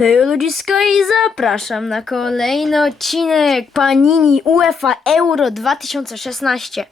Hej ludzisko i zapraszam na kolejny odcinek Panini UEFA Euro 2016.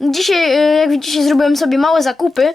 Dzisiaj, e, jak widzicie, zrobiłem sobie małe zakupy.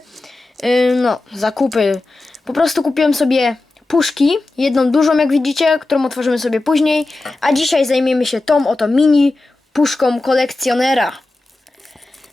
E, No, zakupy. Po prostu kupiłem sobie puszki, jedną dużą, jak widzicie, którą otworzymy sobie później. A dzisiaj zajmiemy się tą oto mini puszką kolekcjonera.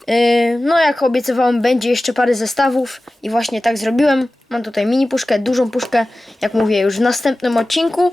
Yy, No, jak obiecywałem, będzie jeszcze parę zestawów i właśnie tak zrobiłem. Mam tutaj mini puszkę, dużą puszkę, jak mówię, już w następnym odcinku.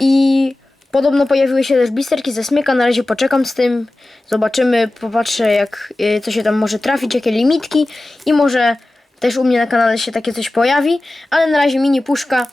I podobno pojawiły się też blisterki ze smyka. Na razie poczekam z tym, zobaczymy, popatrzę, jak yy, co się tam może trafić, jakie limitki i może też u mnie na kanale się takie coś pojawi, ale na razie mini puszka.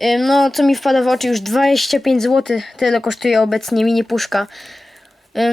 Yy, No, co mi wpada w oczy, już 25 zł, tyle kosztuje obecnie mini puszka.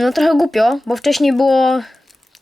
No trochę głupio, bo wcześniej było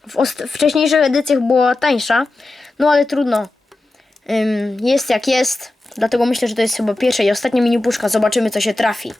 w wcześniejszych edycjach była tańsza, no ale trudno. Ym, jest jak jest, dlatego myślę, że to jest chyba pierwsza i ostatnia mini puszka. Zobaczymy, co się trafi.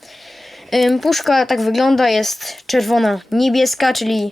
Ym, puszka tak wygląda, jest czerwono-niebieska, czyli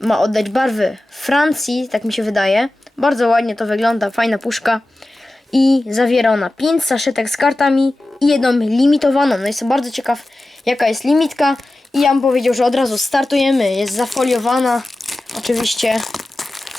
ma oddać barwy Francji, tak mi się wydaje. Bardzo ładnie to wygląda, fajna puszka. I zawiera ona 5 saszetek z kartami i jedną limitowaną. No jestem bardzo ciekaw, jaka jest limitka. I ja bym powiedział, że od razu startujemy. Jest zafoliowana. Oczywiście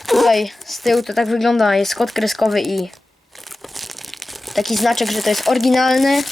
tutaj z tyłu to tak wygląda. Jest kod kreskowy i taki znaczek, że to jest oryginalne.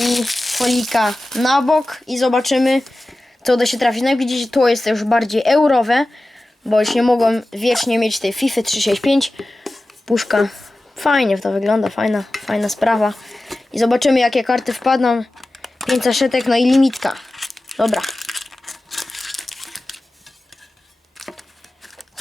I folika na bok i zobaczymy, co uda się trafić. No jak widzicie, to jest już bardziej eurowe, bo już nie mogłem wiecznie mieć tej FIFA 365. Puszka fajnie to wygląda, fajna, fajna sprawa. I zobaczymy, jakie karty wpadną. 5 saszetek, no i limitka. Dobra.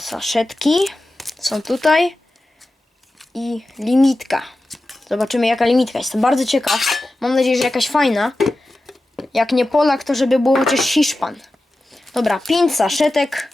Saszetki są tutaj. I limitka. Zobaczymy, jaka limitka. Jestem bardzo ciekaw. Mam nadzieję, że jakaś fajna. Jak nie Polak, to żeby było chociaż Hiszpan. Dobra, 5 saszetek.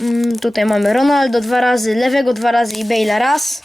Mm, tutaj mamy Ronaldo dwa razy, lewego dwa razy i Bale'a raz.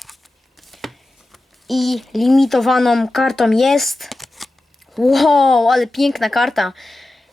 I limitowaną kartą jest. Wow, ale piękna karta.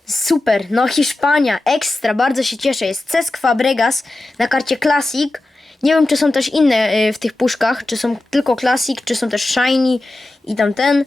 Super, no Hiszpania, ekstra, bardzo się cieszę. Jest Cesc Fabregas na karcie Classic. Nie wiem, czy są też inne y, w tych puszkach, czy są tylko Classic, czy są też Shiny i tamten.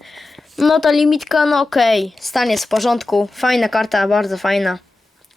No ta limitka, no okej, jest w porządku. Fajna karta, bardzo fajna.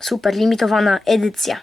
Super, limitowana edycja.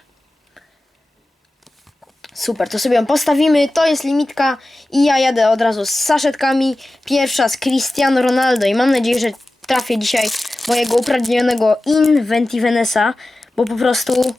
Super, to sobie ją postawimy. To jest limitka i ja jadę od razu z saszetkami. Pierwsza z Cristiano Ronaldo i mam nadzieję, że trafię dzisiaj mojego upragnionego Inventivenesa, bo po prostu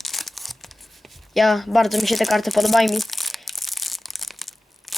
ja bardzo mi się te karty podobają i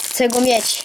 chcę go mieć.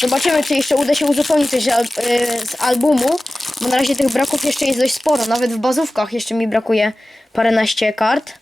Zobaczymy, czy jeszcze uda się uzupełnić coś z al- y, z albumu, bo na razie tych braków jeszcze jest dość sporo. Nawet w bazówkach jeszcze mi brakuje paręnaście kart.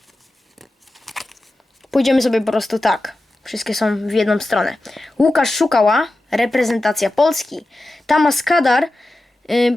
Pójdziemy sobie po prostu tak. Wszystkie są w jedną stronę. Łukasz Szukała, reprezentacja Polski. Tamas Kadar,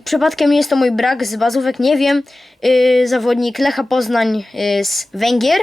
przypadkiem nie jest to mój brak z bazówek, nie wiem. Y, zawodnik Lecha Poznań y, z Węgier.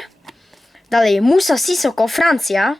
Dalej Musa Sissoko, Francja.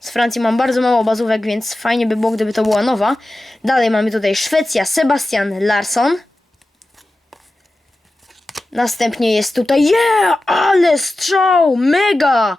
Z Francji mam bardzo mało bazówek, więc fajnie by było, gdyby to była nowa. Dalej mamy tutaj Szwecja, Sebastian Larsson. Następnie jest tutaj, yeah, ale strzał, mega!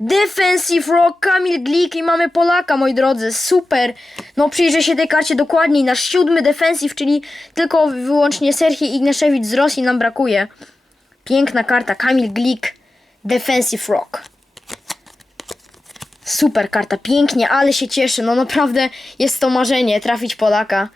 Defensive Rock, Kamil Glik i mamy Polaka, moi drodzy, super! No przyjrzę się tej karcie dokładniej, nasz siódmy defensive, czyli tylko wyłącznie Serhii Ignaszewicz z Rosji nam brakuje. Piękna karta, Kamil Glik, Defensive Rock. Super karta, pięknie, ale się cieszę. No naprawdę jest to marzenie, trafić Polaka.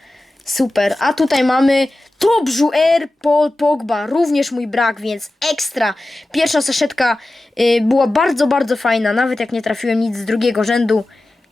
Super. A tutaj mamy Top R Paul Pogba, również mój brak, więc ekstra. Pierwsza saszetka y, była bardzo, bardzo fajna, nawet jak nie trafiłem nic z drugiego rzędu.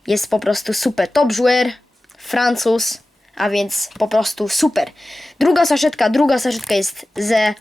Jest po prostu super. Top R, Francuz, a więc po prostu super. Druga saszetka, druga saszetka jest ze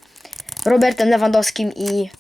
Robertem Lewandowskim i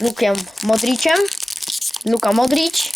Lukiem Modriciem. Luka Modric.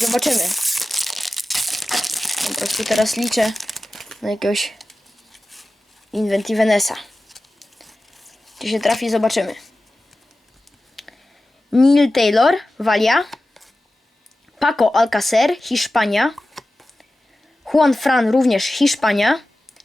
Zobaczymy. Po prostu teraz liczę na jakiegoś Inventivenesa. Czy się trafi, zobaczymy. Neil Taylor, Walia. Paco Alcacer, Hiszpania. Juan Fran, również Hiszpania.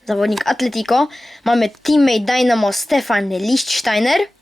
Zawodnik Atletico. Mamy teammate Dynamo Stefan Lichtsteiner.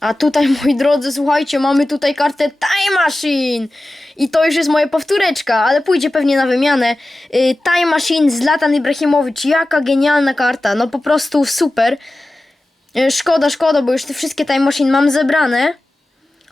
A tutaj, moi drodzy, słuchajcie, mamy tutaj kartę Time Machine. I to już jest moja powtóreczka, ale pójdzie pewnie na wymianę. Y, Time Machine z Latan Ibrahimowicz. Jaka genialna karta. No po prostu super. Y, Szkoda, szkoda, bo już te wszystkie Time Machine mam zebrane.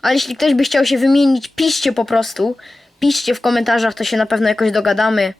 Ale jeśli ktoś by chciał się wymienić, piszcie po prostu. Piszcie w komentarzach, to się na pewno jakoś dogadamy.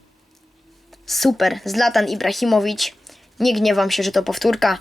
Super, Zlatan Ibrahimowicz. Nie gniewam się, że to powtórka.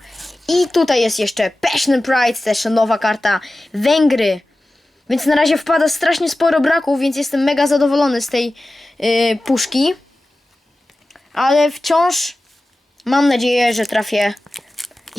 I tutaj jest jeszcze Passion Pride, też nowa karta Węgry. Więc na razie wpada strasznie sporo braków, więc jestem mega zadowolony z tej yy, puszki. Ale wciąż mam nadzieję, że trafię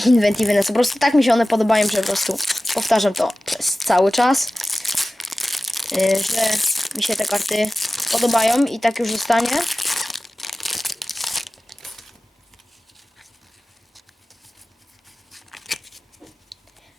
Inventiveness. Po prostu tak mi się one podobają, że po prostu powtarzam to przez cały czas. Yy, że mi się te karty podobają i tak już zostanie.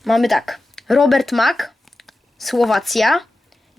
Mamy tak. Robert Mack, Słowacja.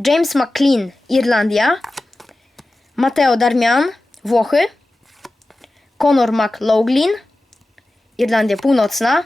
James McLean, Irlandia. Matteo Darmian, Włochy. Conor McLaughlin, Irlandia Północna.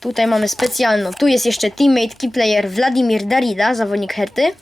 Tutaj mamy specjalną. Tu jest jeszcze teammate, key player Wladimir Darida, zawodnik Herty.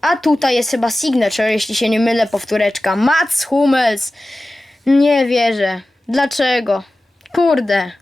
A tutaj jest chyba signature, jeśli się nie mylę, powtóreczka. Mats Hummels. Nie wierzę. Dlaczego? Kurde.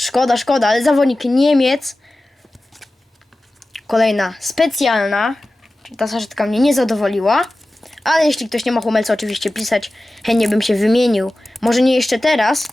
Szkoda, szkoda, ale zawodnik Niemiec. Kolejna specjalna. Czyli ta saszetka mnie nie zadowoliła. Ale jeśli ktoś nie ma Hummelsa, oczywiście pisać. Chętnie bym się wymienił. Może nie jeszcze teraz.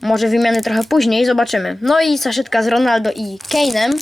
Może wymiany trochę później, zobaczymy. No i saszetka z Ronaldo i Kane'em.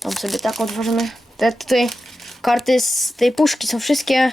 Tam sobie tak otworzymy. Te tutaj karty z tej puszki są wszystkie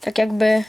tak jakby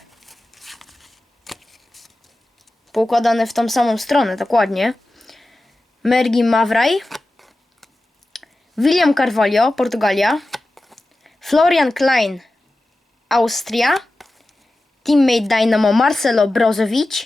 poukładane w tą samą stronę, tak ładnie. Mergi Mavrai, William Carvalho, Portugalia, Florian Klein, Austria, teammate Dynamo Marcelo Brozovic.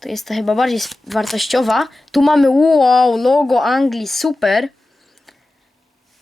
To jest to chyba bardziej wartościowa. Tu mamy wow, logo Anglii, super.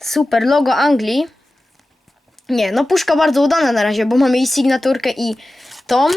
Super, logo Anglii. Nie, no puszka bardzo udana na razie, bo mamy i sygnaturkę i tom.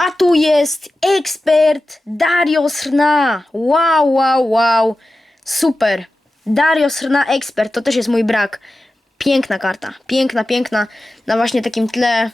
A tu jest ekspert Dario Srna. Wow, wow, wow. Super. Dario Srna ekspert, to też jest mój brak. Piękna karta. Piękna, piękna. Na właśnie takim tle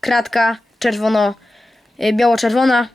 kratka czerwono, y, biało-czerwona.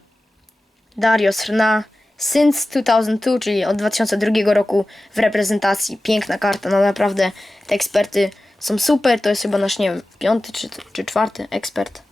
Dario Srna. Since 2002, czyli od 2002 roku w reprezentacji. Piękna karta, no naprawdę te eksperty są super. To jest chyba nasz, nie wiem, piąty czy, czy czwarty ekspert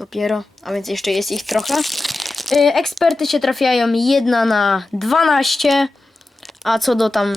dopiero, a więc jeszcze jest ich trochę. Y, Eksperty się trafiają jedna na 12, a co do tam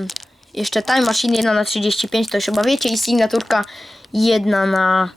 jeszcze Time Machine 1 na 35, to już chyba wiecie, i sygnaturka 1 na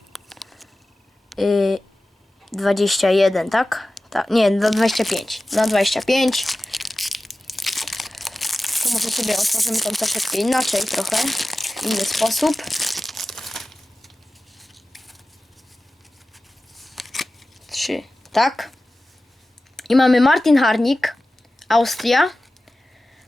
y, 21, tak? Ta, nie, na 25. Na 25. To może sobie otworzymy tą troszeczkę inaczej trochę, w inny sposób. Tak. I mamy Martin Harnik, Austria.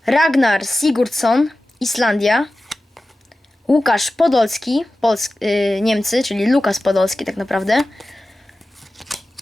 Ragnar Sigurdsson, Islandia. Łukasz Podolski, Polsk, y, Niemcy, czyli Lukas Podolski tak naprawdę.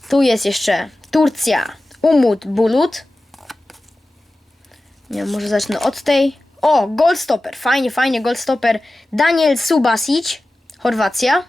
Tu jest jeszcze Turcja, Umut Bulut. Nie wiem, może zacznę od tej. O, Goldstopper, fajnie, fajnie, Goldstopper. Daniel Subasic, Chorwacja.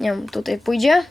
Nie wiem, tutaj pójdzie.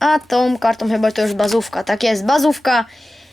A tą kartą chyba to już bazówka. Tak jest, bazówka.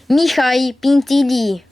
Michaj Pintili.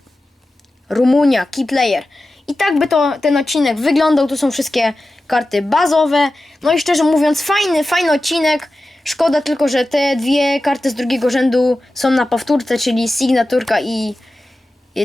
Rumunia, key player. I tak by to ten odcinek wyglądał. Tu są wszystkie karty bazowe. No i szczerze mówiąc, fajny, fajny odcinek. Szkoda tylko, że te dwie karty z drugiego rzędu są na powtórce, czyli Signaturka i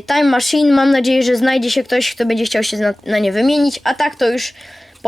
Time Machine. Mam nadzieję, że znajdzie się ktoś, kto będzie chciał się na, na nie wymienić. A tak to już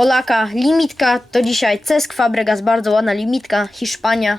Polaka, limitka. To dzisiaj Cesk Fabregas, bardzo ładna limitka, Hiszpania.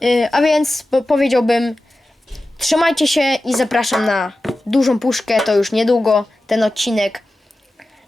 Yy, a więc po, powiedziałbym, trzymajcie się i zapraszam na dużą puszkę. To już niedługo ten odcinek.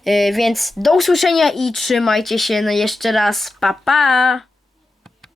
Yy, więc do usłyszenia i trzymajcie się no jeszcze raz. Pa pa!